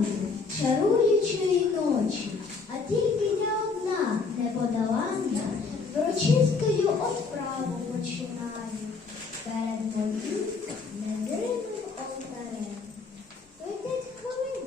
ягоди, чаруючої ночі, а тільки я одна не подолана, врочистою оправу починаю. Перед моїм недривним алтарем. Летить хвилин,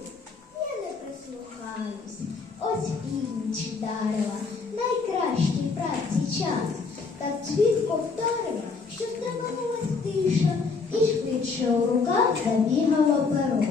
я не прислухаюсь. Ось північ дарила, найкращій праці час. Так цвіт повторив, що здавалась тиша, і швидше у руках забігало перо.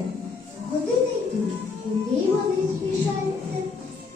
Години куди вони спішаться?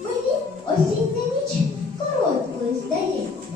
Мені осіння ніч короткою здається.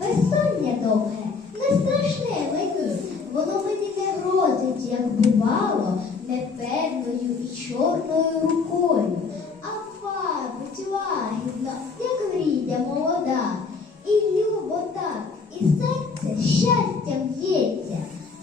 Безсоння довге, не страшне мені. Воно мені не грозить, як бувало, непевною і чорною рукою, а фарбить лагідно, як врідя молода. І любо так, і серце щастям б'ється.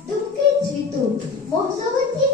Думки цвітуть, мов золоті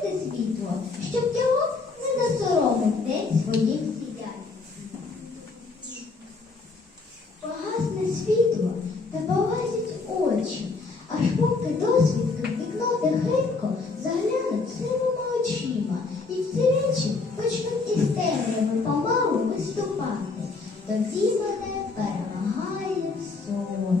та полазять очі, аж поки досвідки в вікно тихенько заглянуть сивими очима, і всі речі почнуть із темряви помалу виступати. Тоді мене перемагає сон.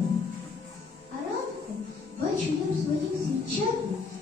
А ранку бачу я в своїх свічах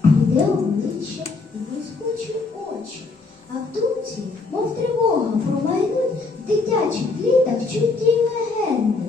іде обличчя і блискучі очі, а в думці, мов тривога, промайнуть в дитячих літах чутті легенди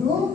про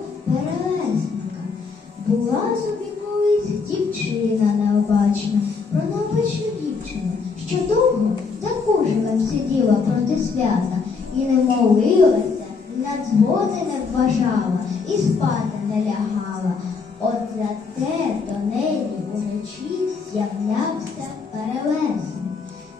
собі колись дівчина необачна, про необачну дівчину, що довго за кожелем сиділа проти свята і не молилася, на дзвони не вважала, і спати не лягала. От за те до неї уночі з'являвся перелесник.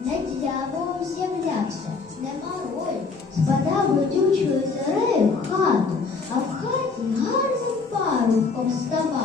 Не дьяволом з'являвся, не марою, спадав родючою зорею в хату, а в хаті гарним парубком ставав,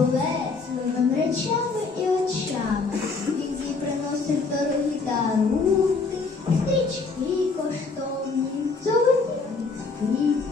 облесливим речами і очами. Він їй приносив дорогі дарунки, стрічки коштовні, золоті скрізь,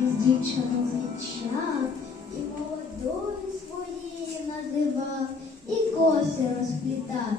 він дівчину зустрічав і молодою своєю називав, і коси розплітав.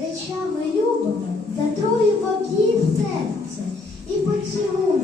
Речами любими затроював її серце і поцілунками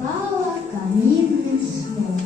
насипала камінним сном.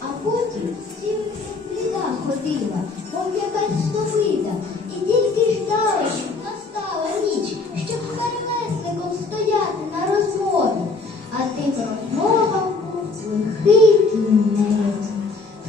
А потім цілий бліда ходила, мов якась сновида, і тільки ждала, щоб настала ніч, щоб з перелесником стояти на розмові. А тим розмовам був лихий кінець.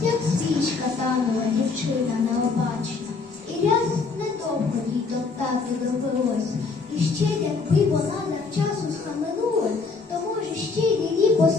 Як свічка танула дівчина необачна, і ряс недовго їй топтати довелось. І ще, якби вона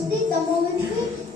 пости та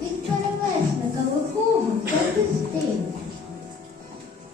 від перевесника лихого захистили.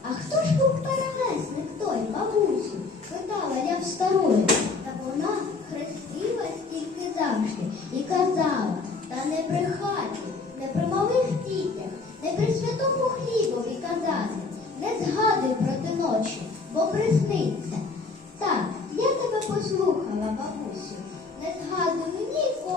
А хто ж був перелесник той, бабусю? питала я в старої. Та вона хрестилась тільки завжди і казала, та не при хаті, не при малих дітях, не при святому хлібові казати, не згадуй проти ночі, бо присниться.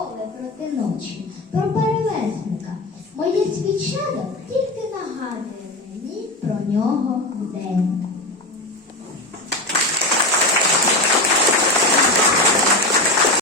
Ніколи проти ночі, про перевесника. Моє свічадок тільки нагадує мені про нього вдень.